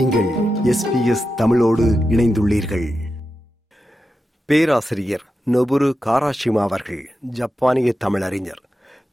நீங்கள் எஸ்பிஎஸ் தமிழோடு இணைந்துள்ளீர்கள். பேராசிரியர் நொபுரு காராஷிமா அவர்கள் ஜப்பானிய தமிழறிஞர்.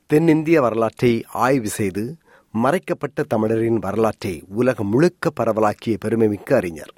தென்னிந்திய வரலாற்றை ஆய்வு செய்து மறைக்கப்பட்ட தமிழரின் வரலாற்றை உலகம் முழுக்க பரவலாக்கிய பெருமைமிக்க அறிஞர்.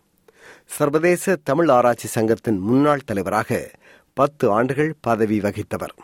சர்வதேச தமிழ் ஆராய்ச்சி சங்கத்தின் முன்னாள் தலைவராக பத்து ஆண்டுகள் பதவி வகித்தவர்.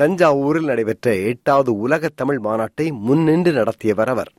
தஞ்சாவூரில் நடைபெற்ற எட்டாவது உலக தமிழ் மாநாட்டை முன்னின்று நடத்தியவர் அவர்.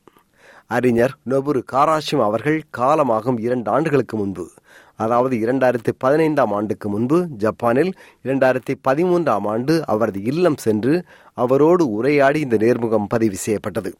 அறிஞர் நொபுரு காராஷிம் அவர்கள் காலமாகும் இரண்டு ஆண்டுகளுக்கு முன்பு அதாவது இரண்டாயிரத்தி பதினைந்தாம் ஆண்டுக்கு முன்பு ஜப்பானில் இரண்டாயிரத்தி பதிமூன்றாம் ஆண்டு அவரது இல்லம் சென்று அவரோடு உரையாடி இந்த நேர்முகம் பதிவு செய்யப்பட்டது.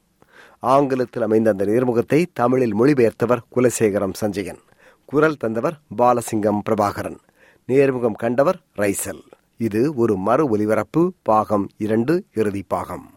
ஆங்கிலத்தில் அமைந்த அந்த நேர்முகத்தை தமிழில் மொழிபெயர்த்தவர் குலசேகரம் சஞ்சயன் குரல் தந்தவர் பாலசிங்கம் பிரபாகரன் நேர்முகம் கண்டவர் ரைசல். இது ஒரு மறு ஒலிபரப்பு பாகம் இரண்டு இறுதி பாகம்.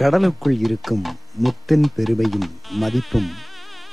கடலுக்குள் இருக்கும் முத்தின் பெருமையும் மதிப்பும்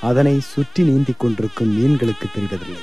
அதனை சுற்றி நீந்திக் கொண்டிருக்கும் மீன்களுக்கு தெரிவதில்லை.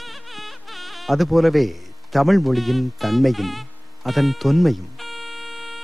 அதுபோலவே தமிழ் மொழியின் தன்மையும் அதன் தொன்மையும்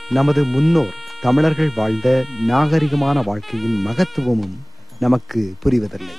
நமது முன்னோர் தமிழர்கள் வாழ்ந்த நாகரிகமான வாழ்க்கையின் மகத்துவமும் நமக்கு புரிவதில்லை.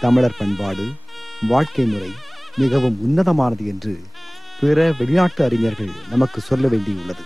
தமிழர் பண்பாடு வாழ்க்கை முறை மிகவும் உன்னதமானது என்று பிற வெளிநாட்டு அறிஞர்கள் நமக்கு சொல்ல வேண்டியுள்ளது.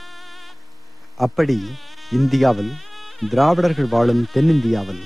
அப்படி இந்தியாவில் திராவிடர்கள் வாழும் தென்னிந்தியாவில்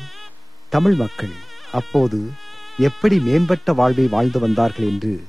தமிழ் மக்கள் அப்போது எப்படி மேம்பட்ட வாழ்வை வாழ்ந்து வந்தார்கள் என்று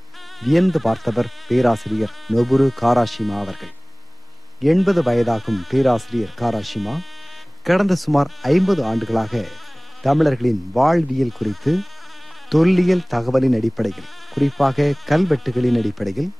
வியந்து பார்த்தவர் பேராசிரியர் நொபுரு காராஷிமா அவர்கள். எண்பது வயதாகும் பேராசிரியர் காராஷிமா கடந்த சுமார் ஐம்பது ஆண்டுகளாக தமிழர்களின் வாழ்வியல் குறித்து தொல்லியல் தகவலின் அடிப்படையில் குறிப்பாக கல்வெட்டுகளின் அடிப்படையில்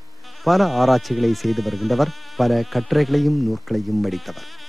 பல ஆராய்ச்சிகளை செய்து வருகின்றவர் பல கட்டுரைகளையும் நூற்களையும் படித்தவர்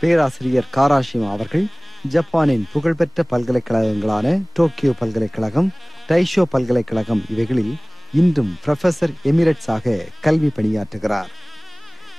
பேராசிரியர் காராஷிமா அவர்கள் ஜப்பானின் புகழ்பெற்ற பல்கலைக்கழகங்களான டோக்கியோ பல்கலைக்கழகம் டைஷோ பல்கலைக்கழகம் இவைகளில் இன்றும் ப்ரொஃபசர் எமிரட்ஸாக கல்வி பணியாற்றுகிறார்.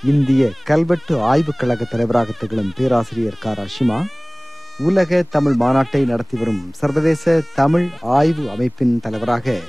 இந்திய கல்வெட்டு ஆய்வுக் கழக தலைவராக திகழும் பேராசிரியர் காராஷிமா உலக தமிழ் மாநாட்டை நடத்தி வரும் சர்வதேச தமிழ் ஆய்வு அமைப்பின் தலைவராக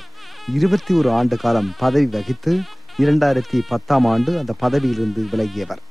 இருபத்தி ஒரு ஆண்டு காலம் பதவி வகித்து இரண்டாயிரத்தி பத்தாம் ஆண்டு அந்த பதவியிலிருந்து விலகியவர்.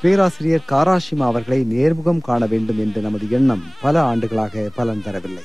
பேராசிரியர் காராஷிமா அவர்களை நேர்முகம் காண வேண்டும் என்ற நமது எண்ணம் பல ஆண்டுகளாக பலன் தரவில்லை.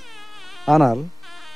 ஆனால்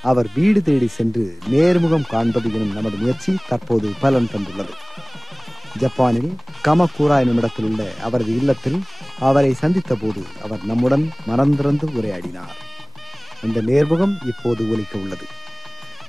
அவர் வீடு தேடி சென்று நேர்முகம் காண்பது எனும் நமது முயற்சி தற்போது பலன் தந்துள்ளது. ஜப்பானில் கமக்கூரா என்னும் இடத்தில் உள்ள அவரது இல்லத்தில் அவரை சந்தித்த போது அவர் நம்முடன் மனந்திறந்து உரையாடினார். அந்த நேர்முகம் இப்போது ஒலிக்க உள்ளது.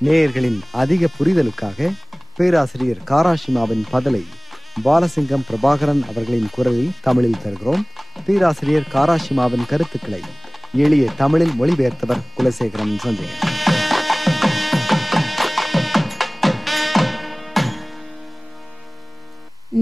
நேயர்களின் அதிக புரிதலுக்காக பேராசிரியர் காராஷிமாவின் பதிலை பாலசிங்கம் பிரபாகரன் அவர்களின் குரலில் தமிழில் தருகிறோம். பேராசிரியர் காராஷிமாவின் கருத்துக்களை எளிய தமிழில் மொழிபெயர்த்தவர் குலசேகரன் சஞ்சயன்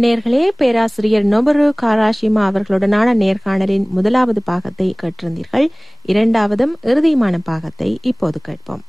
நேர்களே பேராசிரியர் நொபரு காராஷிமா அவர்களுடனான நேர்காணலின் முதலாவது பாகத்தை கேட்டிருந்தீர்கள். இரண்டாவதும் இறுதியுமான பாகத்தை இப்போது கேட்போம்.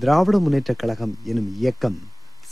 திராவிட முன்னேற்ற கழகம் எனும் இயக்கம்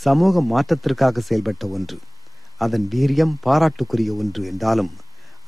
சமூக மாற்றத்திற்காக செயல்பட்ட ஒன்று அதன் வீரியம் பாராட்டுக்குரிய ஒன்று என்றாலும்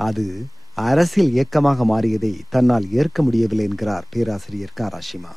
அது அரசியல் இயக்கமாக மாறியதை தன்னால் ஏற்க முடியவில்லை என்கிறார் பேராசிரியர் Karashima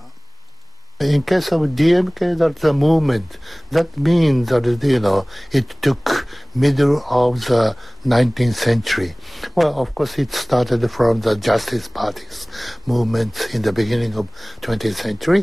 In case of DMK, that's a movement. That means that, you know, it took middle of the 19th century. Well, of course, it started from the Justice Party's movements in the beginning of 20th century,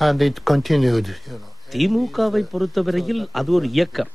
and it continued, you know. திமுகவை பொறுத்தவரையில் அது ஒரு இயக்கம்.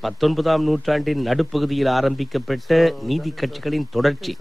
பத்தொன்பதாம் நூற்றாண்டின் நடுப்பகுதியில் ஆரம்பிக்கப்பட்ட நீதி கட்சிகளின் தொடர்ச்சி.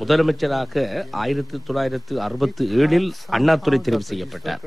முதலமைச்சராக ஆயிரத்தி தொள்ளாயிரத்து அறுபத்தி ஏழில் அண்ணாதுரை தெரிவு செய்யப்பட்டார்.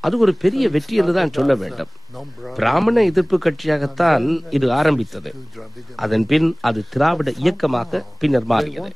அது ஒரு பெரிய வெற்றி என்றுதான் சொல்ல வேண்டும். பிராமண எதிர்ப்பு கட்சியாகத்தான் இது ஆரம்பித்தது. அதன் பின் அது திராவிட இயக்கமாக பின்னர் மாறியது.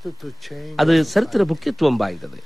அது சரித்திர முக்கியத்துவம் வாய்ந்தது.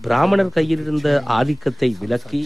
பிராமணர் கையில் இருந்த ஆதிக்கத்தை விலக்கி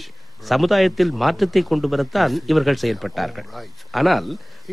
சமுதாயத்தில் மாற்றத்தை கொண்டு வரத்தான் இவர்கள் செயல்பட்டார்கள் ஆனால்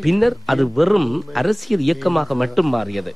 பின்னர் அது வெறும் அரசியல் இயக்கமாக மட்டும் மாறியது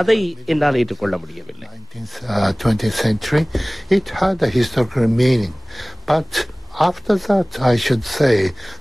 அதை என்னால் ஏற்றுக்கொள்ள முடியவில்லை 19th, uh, 20th century, it had a historical meaning. But after that, I should say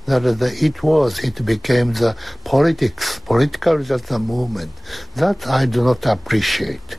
that the, it was, it became the politics, political just a movement. That I do not appreciate.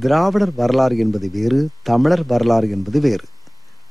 திராவிடர் வரலாறு என்பது வேறு தமிழர் வரலாறு என்பது வேறு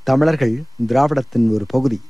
தமிழர்கள் திராவிடத்தின் ஒரு பகுதி.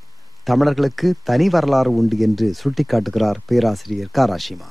தமிழர்களுக்கு தனி வரலாறு உண்டு என்று சுட்டிக்காட்டுகிறார் பேராசிரியர் Karashima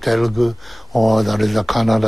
Telugu Kannada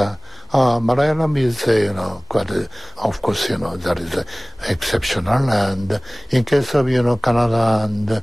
Uh, Malayalam is, uh, you know, quite, a, of course, you know, that is uh, exceptional. And in case of, you know, Kannada and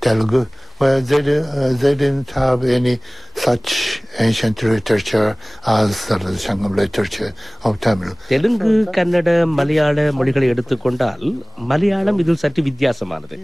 Telugu, well, they, uh, they didn't have any such ancient literature as the Sangam literature of Tamil. Telugu Kannada Malayalam மொழிகளை எடுத்துக்கொண்டால் மலையாளம் இதில் சற்று வித்தியாசமானது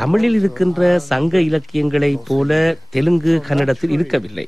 தமிழில் இருக்கின்ற சங்க இலக்கியங்களை போல தெலுங்கு கன்னடத்தில் இருக்கவில்லை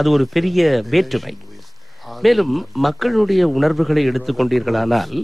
அது ஒரு பெரிய வேற்றுமை மேலும் மக்களுடைய உணர்வுகளை எடுத்துக்கொண்டீர்களானால்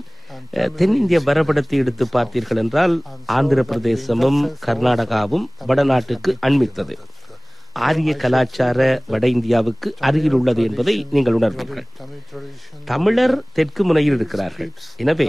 அஹ், தென்னிந்திய வரைபடத்தை எடுத்து பார்த்தீர்கள் என்றால் ஆந்திர பிரதேசமும் கர்நாடகாவும் வடநாட்டுக்கு அண்மித்தது. ஆரிய கலாச்சார வட இந்தியாவுக்கு அருகில் உள்ளது என்பதை நீங்கள் உணர்வீர்கள். தமிழர் தெற்கு முனையில் இருக்கிறார்கள். எனவே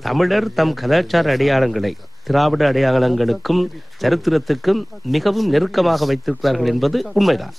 தமிழர் தம் கலாச்சார அடையாளங்களை திராவிட அடையாளங்களுக்கும் சரித்திரத்துக்கும் மிகவும் நெருக்கமாக வைத்திருக்கிறார்கள் என்பது உண்மைதான்.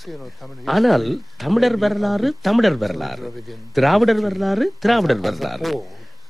ஆனால் தமிழர் வரலாறு தமிழர் வரலாறு திராவிடர் வரலாறு திராவிடர் வரலாறு.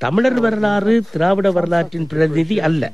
தமிழர் வரலாறு திராவிட வரலாற்றின் பிரதிநிதி அல்ல.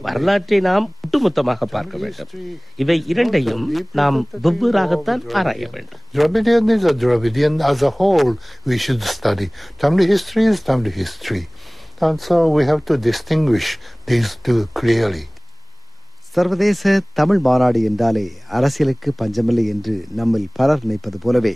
வரலாற்றை நாம் ஒட்டுமொத்தமாக பார்க்க வேண்டும் இவை இரண்டையும் நாம் வெவ்வேறாகத்தான் ஆராய வேண்டும் Dravidian is a Dravidian as a whole we should study. Tamil history is Tamil history. And so we have to distinguish these two clearly. சர்வதேச தமிழ் மாநாடு என்றாலே அரசியலுக்கு பஞ்சமில்லை என்று நம்மில் பலர் நினைப்பது போலவே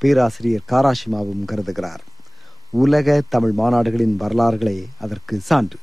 பேராசிரியர் காராஷிமாவும் கருதுகிறார் உலக தமிழ் மாநாடுகளின் வரலாறுகளே அதற்கு சான்று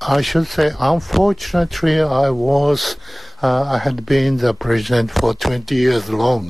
I should say, unfortunately, I was, uh, I had been the president for 20 years long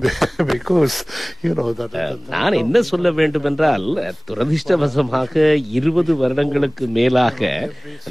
because, you know, that. நான் என்ன சொல்ல வேண்டும் என்றால் துரதிர்ஷ்டவசமாக இருபது வருடங்களுக்கு மேலாக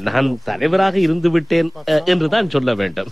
நான் தலைவராக இருந்து விட்டேன் அஹ், என்றுதான் சொல்ல வேண்டும்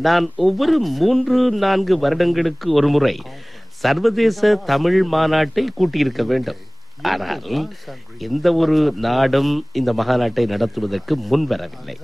நான் ஒவ்வொரு மூன்று நான்கு வருடங்களுக்கு ஒரு முறை சர்வதேச தமிழ் மாநாட்டை கூட்டியிருக்க வேண்டும் ஆனால் எந்த ஒரு நாடும் இந்த மகாநாட்டை நடத்துவதற்கு முன் வரவில்லை.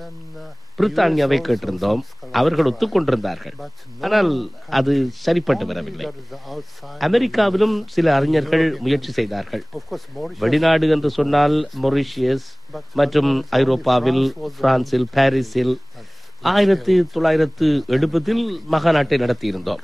பிரித்தானியாவை கேட்டிருந்தோம். அவர்கள் ஒத்துக்கொண்டிருந்தார்கள். ஆனால் அது சரிப்பட்டு வரவில்லை. அமெரிக்காவிலும் சில அறிஞர்கள் முயற்சி செய்தார்கள். வெளிநாடு என்று சொன்னால் மொரிஷியஸ் மற்றும் ஐரோப்பாவில் பிரான்சில் பாரிஸில் ஆயிரத்தி தொள்ளாயிரத்து எழுபதில் மகாநாட்டை நடத்தியிருந்தோம்.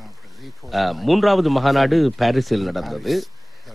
மூன்றாவது மகாநாடு பாரிஸில் நடந்தது.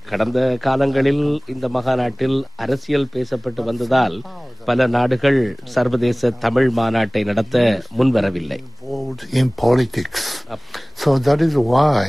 கடந்த காலங்களில் இந்த மகாநாட்டில் அரசியல் பேசப்பட்டு வந்ததால் பல நாடுகள் சர்வதேச தமிழ் மாநாட்டை நடத்த முன்வரவில்லை involved in politics. So that is why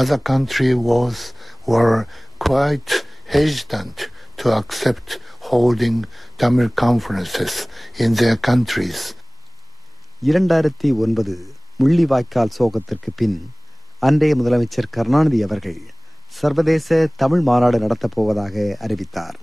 other country was were quite hesitant to accept holding Tamil conferences in their countries. இரண்டாயிரத்தி ஒன்பது முள்ளிவாய்க்கால் சோகத்திற்கு பின் அன்றைய முதலமைச்சர் கருணாநிதி அவர்கள் சர்வதேச தமிழ் மாநாடு நடத்தப் போவதாக அறிவித்தார்.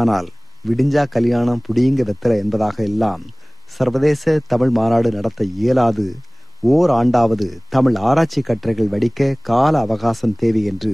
ஆனால் விடிஞ்சா கல்யாணம் புடியுங்க வெத்தல என்பதாக எல்லாம் சர்வதேச தமிழ் மாநாடு நடத்த இயலாது. ஓர் ஆண்டாவது தமிழ் ஆராய்ச்சி கட்டுரைகள் வடிக்க கால அவகாசம் தேவை என்று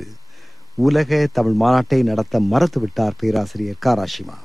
உலக தமிழ் மாநாட்டை நடத்த மறுத்துவிட்டார் பேராசிரியர் காராஷிமா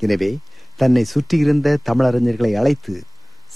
எனவே தன்னை சுற்றியிருந்த தமிழறிஞர்களை அழைத்து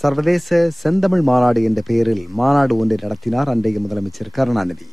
சர்வதேச செந்தமிழ் மாநாடு என்ற பெயரில் மாநாடு ஒன்றை நடத்தினார் அன்றைய முதலமைச்சர் கருணாநிதி.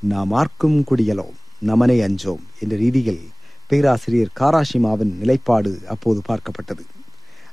நாம் ஆர்க்கும் குடியலோம் நமனை அஞ்சோம் என்ற ரீதியில் பேராசிரியர் காராஷிமாவின் நிலைப்பாடு அப்போது பார்க்கப்பட்டது.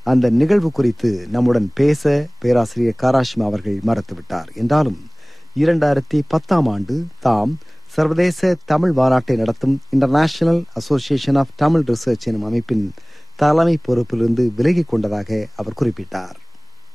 அந்த நிகழ்வு குறித்து நம்முடன் பேச பேராசிரியர் காராஷிமா அவர்கள் மறுத்துவிட்டார். என்றாலும் இரண்டாயிரத்தி பத்தாம் ஆண்டு தாம் சர்வதேச தமிழ் மாநாட்டை நடத்தும் international association of Tamil research எனும் அமைப்பின் தலைமை பொறுப்பிலிருந்து விலகிக் கொண்டதாக அவர் குறிப்பிட்டார்.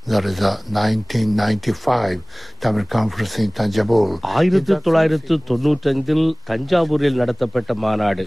There is a 1995 Tamil conference in Tanjavur. ஆயிரத்தி தொள்ளாயிரத்து தொண்ணூற்றஞ்சில் தஞ்சாவூரில் நடத்தப்பட்ட மாநாடு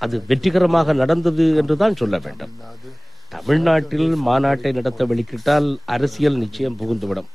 அது வெற்றிகரமாக நடந்தது என்றுதான் சொல்ல வேண்டும் தமிழ்நாட்டில் மாநாட்டை நடத்த வெளிக்கிட்டால் அரசியல் நிச்சயம் புகுந்துவிடும்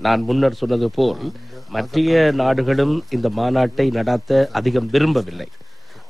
நான் முன்னர் சொன்னது போல் மற்றைய நாடுகளும் இந்த மாநாட்டை நடத்த அதிகம் விரும்பவில்லை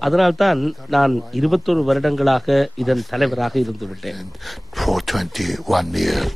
அதனால்தான் நான் இருபத்தொரு வருடங்களாக இதன் தலைவராக இருந்து விட்டேன் for 21 years.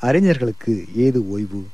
அறிஞர்களுக்கு ஏது ஓய்வு?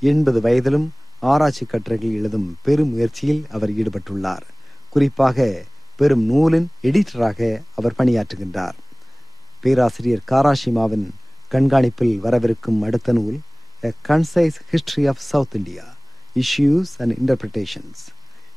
எண்பது வயதிலும் ஆராய்ச்சி கட்டுரைகள் எழுதும் பெரும் முயற்சியில் அவர் ஈடுபட்டுள்ளார். குறிப்பாக பெரும் நூலின் எடிட்டராக அவர் பணியாற்றுகின்றார். பேராசிரியர் காராஷிமாவின் கண்காணிப்பில் வரவிருக்கும் அடுத்த நூல் a concise history of south India issues and interpretations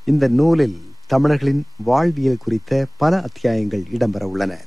இந்த நூலில் தமிழர்களின் வாழ்வியல் குறித்த பல அத்தியாயங்கள் இடம்பெற உள்ளன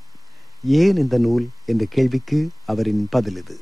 ஏன் இந்த நூல்? என்ற கேள்விக்கு அவரின் பதில் இது.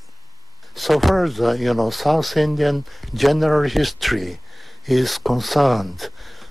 So far as the you know South Indian general history is concerned,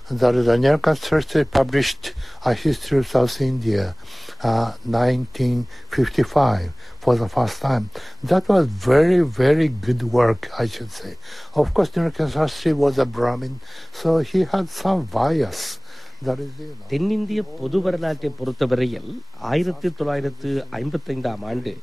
that the Nirkan Church published a history of South India, uh, 1955, for the first time. That was very, very good work, I should say. Of course, Nirkan Shastri was a Brahmin, so he had some bias. That is, you know. தென்னிந்திய பொது வரலாற்றை பொறுத்தவரையில் ஆயிரத்தி தொள்ளாயிரத்து ஐம்பத்தைந்தாம் ஆண்டு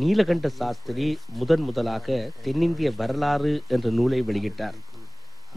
நீலகண்ட சாஸ்திரி முதன் முதலாக தென்னிந்திய வரலாறு என்ற நூலை வெளியிட்டார்.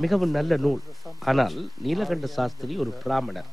மிகவும் நல்ல நூல். ஆனால் நீலகண்ட சாஸ்திரி ஒரு பிராமணர்.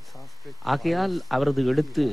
ஆகையால் அவரது எழுத்து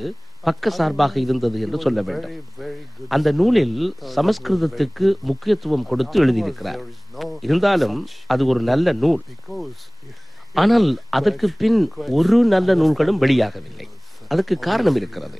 பக்க சார்பாக இருந்தது என்று சொல்ல வேண்டும். அந்த நூலில் சமஸ்கிருதத்துக்கு முக்கியத்துவம் கொடுத்து எழுதியிருக்கிறார். இருந்தாலும் அது ஒரு நல்ல நூல். ஆனால் அதற்கு பின் ஒரு நல்ல நூல்களும் வெளியாகவில்லை. அதற்கு காரணம் இருக்கிறது.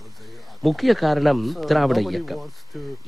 முக்கிய காரணம் திராவிட இயக்கம்.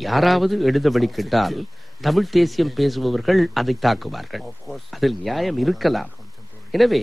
யாராவது எழுத வெளிக்கிட்டால் தமிழ் தேசியம் பேசுபவர்கள் அதை தாக்குவார்கள். அதில் நியாயம் இருக்கலாம். எனவே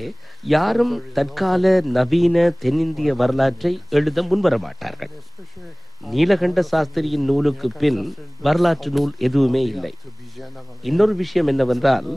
யாரும் தற்கால நவீன தென்னிந்திய வரலாற்றை எழுத முன்வர மாட்டார்கள் நீலகண்ட சாஸ்திரியின் நூலுக்கு பின் வரலாற்று நூல் எதுவுமே இல்லை. இன்னொரு விஷயம் என்னவென்றால்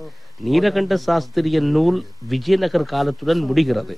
நீலகண்ட சாஸ்திரியின் நூல் விஜயநகர் காலத்துடன் முடிகிறது.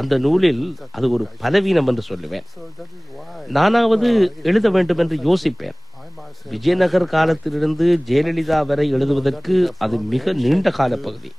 அந்த நூலில் அது ஒரு பலவீனம் என்று சொல்லுவேன். நானாவது எழுத வேண்டும் என்று யோசிப்பேன். விஜயநகர் காலத்திலிருந்து ஜெயலலிதா வரை எழுதுவதற்கு அது மிக நீண்ட கால பகுதி.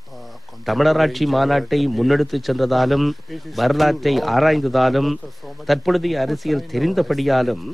தமிழராட்சி மாநாட்டை முன்னெடுத்து சென்றதாலும் வரலாற்றை ஆராய்ந்ததாலும் தற்பொழுதைய அரசியல் தெரிந்தபடியாலும்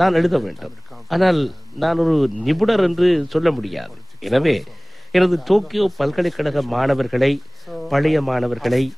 நான் எழுத வேண்டும். ஆனால் நான் ஒரு நிபுணர் என்று சொல்ல முடியாது. எனவே எனது டோக்கியோ பல்கலைக்கழக மாணவர்களை பழைய மாணவர்களை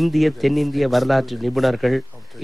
இந்திய தென்னிந்திய வரலாற்று நிபுணர்கள்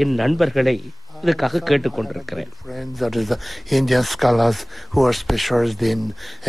என் நண்பர்களை இதுக்காக கேட்டுக்கொண்டிருக்கிறேன். Friends, that is the Indian scholars who are specialized in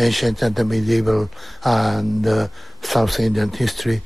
ancient and medieval and uh, South Indian history.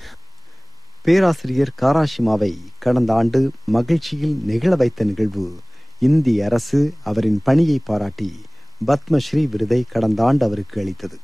பேராசிரியர் காராஷிமாவை கடந்த ஆண்டு மகிழ்ச்சியில் நிகழ வைத்த நிகழ்வு இந்திய அரசு அவரின் பணியை பாராட்டி பத்மஸ்ரீ விருதை கடந்த ஆண்டு அவருக்கு அளித்தது.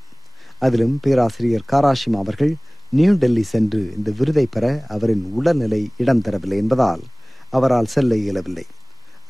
அதிலும் பேராசிரியர் காராஷிமா அவர்கள் நியூ டெல்லி சென்று இந்த விருதை பெற அவரின் உடல்நிலை இடம் தரவில்லை என்பதால் அவரால் செல்ல இயலவில்லை.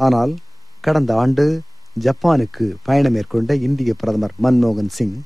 ஆனால் கடந்த ஆண்டு ஜப்பானுக்கு பயணம் மேற்கொண்ட இந்திய பிரதமர் மன்மோகன் சிங்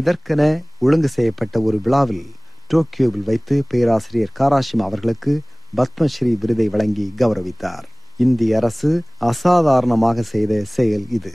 இதற்கென ஒழுங்கு செய்யப்பட்ட ஒரு விழாவில் டோக்கியோவில் வைத்து பேராசிரியர் காராஷிமா அவர்களுக்கு பத்மஸ்ரீ விருதை வழங்கி கௌரவித்தார். இந்திய அரசு அசாதாரணமாக செய்த செயல் இது.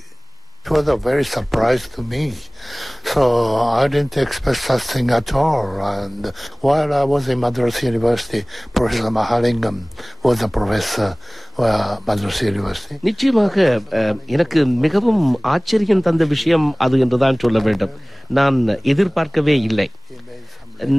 It was a very surprise to me. So I didn't expect such thing at all. And while I was in Madras University, Professor Mahalingam was a professor at Madras University. நிச்சயமாக அஹ், எனக்கு மிகவும் ஆச்சரியம் தந்த விஷயம் அது என்றுதான் சொல்ல வேண்டும் நான் எதிர்பார்க்கவே இல்லை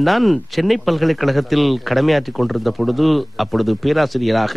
நான் சென்னை பல்கலைக்கழகத்தில் கடமையாற்றிக் கொண்டிருந்த பொழுது அப்பொழுது பேராசிரியராக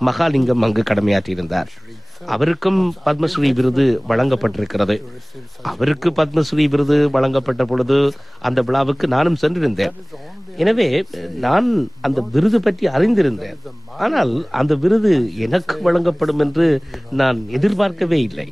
மகாலிங்கம் அங்கு கடமையாற்றியிருந்தார் அவருக்கும் பத்மஸ்ரீ விருது வழங்கப்பட்டிருக்கிறது. அவருக்கு பத்மஸ்ரீ விருது வழங்கப்பட்ட பொழுது அந்த விழாவுக்கு நானும் சென்றிருந்தேன். எனவே நான் அந்த விருது பற்றி அறிந்திருந்தேன். ஆனால் அந்த விருது எனக்கு வழங்கப்படும் என்று நான் எதிர்பார்க்கவே இல்லை.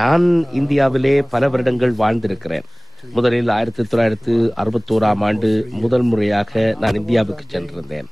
நான் இந்தியாவிலே பல வருடங்கள் வாழ்ந்திருக்கிறேன். முதலில் ஆயிரத்தி தொள்ளாயிரத்து அறுபத்தோராம் ஆண்டு முதல் முறையாக நான் இந்தியாவுக்கு சென்றிருந்தேன்.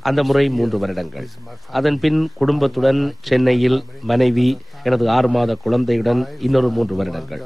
அந்த முறை மூன்று வருடங்கள். அதன் பின் குடும்பத்துடன் சென்னையில் மனைவி எனது ஆறு மாத குழந்தையுடன் இன்னொரு மூன்று வருடங்கள்.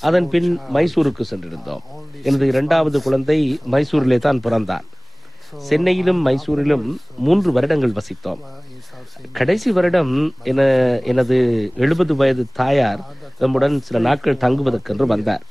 அதன் பின் மைசூருக்கு சென்றிருந்தோம். எனது இரண்டாவது குழந்தை மைசூரிலே தான் பிறந்தான். சென்னையிலும் மைசூரிலும் மூன்று வருடங்கள் வசித்தோம். கடைசி வருடம் என எனது எழுபது வயது தாயார் நம்முடன் சில நாட்கள் தங்குவதற்கென்று வந்தார்.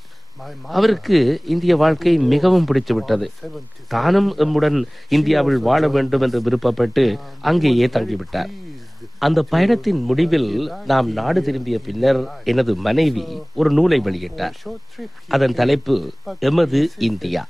அவருக்கு இந்திய வாழ்க்கை மிகவும் பிடித்துவிட்டது. தானும் எம்முடன் இந்தியாவில் வாழ வேண்டும் என்று விருப்பப்பட்டு அங்கேயே தங்கிவிட்டார். அந்த பயணத்தின் முடிவில் நாம் நாடு திரும்பிய பின்னர் எனது மனைவி ஒரு நூலை வெளியிட்டார். அதன் தலைப்பு எமது இந்தியா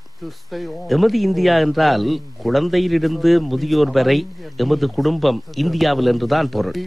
எமது இந்தியா என்றால் குழந்தையிலிருந்து முதியோர் வரை எமது குடும்பம் இந்தியாவில் என்றுதான் பொருள்.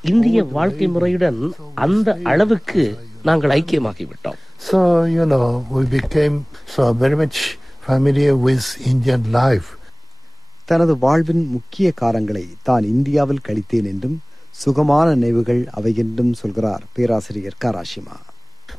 இந்திய வாழ்க்கை முறையுடன் அந்த அளவுக்கு நாங்கள் ஐக்கியமாகிவிட்டோம். So, you know, we became so very much familiar with Indian life. தனது வாழ்வின் முக்கிய காலங்களை தான் இந்தியாவில் கழித்தேன் என்றும் சுகமான நினைவுகள் அவை என்றும் சொல்கிறார் பேராசிரியர் Karashima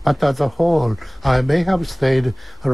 But as a whole, I may have stayed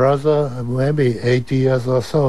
rather maybe 80 years or so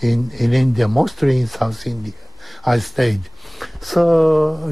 in, in India, mostly in South India. I stayed. So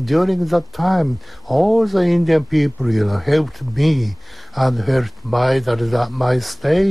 during that time, all the Indian people, you know, helped me and helped my that, my stay.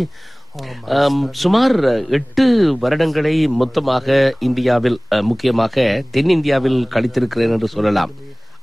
or my ஆம், study. சுமார் எட்டு வருடங்களை மொத்தமாக இந்தியாவில் அஹ், முக்கியமாக தென்னிந்தியாவில் கழித்திருக்கிறேன் என்று சொல்லலாம்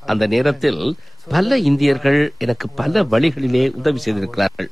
அந்த நேரத்தில் பல இந்தியர்கள் எனக்கு பல வழிகளிலே உதவி செய்திருக்கிறார்கள்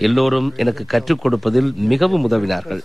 எல்லோரும் எனக்கு கற்றுக் கொடுப்பதில் மிகவும் உதவினார்கள்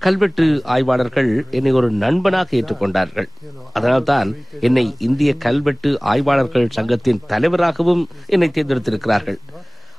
கல்வெட்டு ஆய்வாளர்கள் என்னை ஒரு நண்பனாக ஏற்றுக்கொண்டார்கள் அதனால்தான் என்னை இந்திய கல்வெட்டு ஆய்வாளர்கள் சங்கத்தின் தலைவராகவும் என்னை தேர்ந்தெடுத்திருக்கிறார்கள்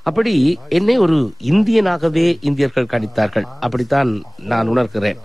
அப்படி என்னை ஒரு இந்தியனாகவே இந்தியர்கள் கணித்தார்கள். அப்படித்தான் நான் உணர்கிறேன்.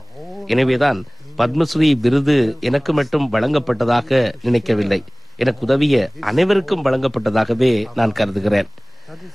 எனவேதான் பத்மஸ்ரீ விருது எனக்கு மட்டும் வழங்கப்பட்டதாக நினைக்கவில்லை. எனக்கு உதவிய அனைவருக்கும் வழங்கப்பட்டதாகவே நான் கருதுகிறேன்.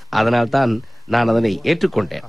அதனால்தான் நான் அதனை ஏற்றுக்கொண்டேன்.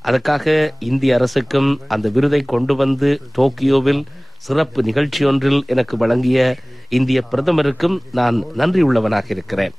அதற்காக இந்திய அரசுக்கும் அந்த விருதை கொண்டு வந்து டோக்கியோவில் சிறப்பு நிகழ்ச்சியொன்றில் எனக்கு வழங்கிய இந்திய பிரதமருக்கும் நான் நன்றியுள்ளவனாக இருக்கிறேன்.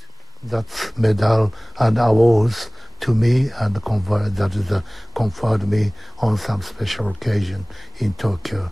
That's medal and awards to me and conferred, that is, uh, conferred me on some special occasion in Tokyo.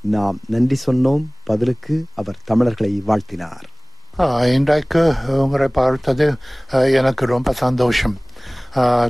நாம் நன்றி சொன்னோம். பதிலுக்கு அவர் தமிழர்களை வாழ்த்தினார். இன்றைக்கு உங்களை பார்த்தது எனக்கு ரொம்ப சந்தோஷம்.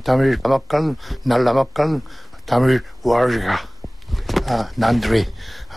தமிழ் மக்கள் நல்ல மக்கள் தமிழ் வாழ்க. நன்றி.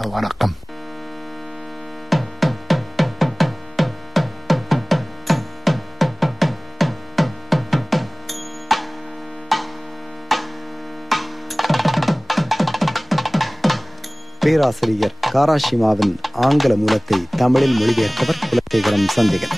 வணக்கம். பேராசிரியர் காராஷிமாவின் ஆங்கில மூலத்தை தமிழில் மொழிபெயர்த்தவர் குலசேகரம் சந்திகன்.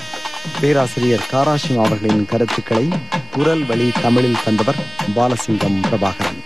பேராசிரியர் காராஷிமா அவர்களின் கருத்துக்களை குரல் வழி தமிழில் தந்தவர் பாலசிங்கம் பிரபாகரன்.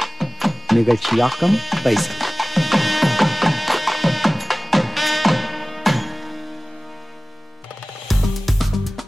நிகழ்ச்சியாக்கம் பைசல்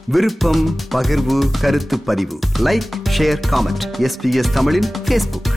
விருப்பம் பகிர்வு கருத்து பதிவு. லைக் ஷேர் காமெண்ட் எஸ்பிஎஸ் தமிழின் ஃபேஸ்புக்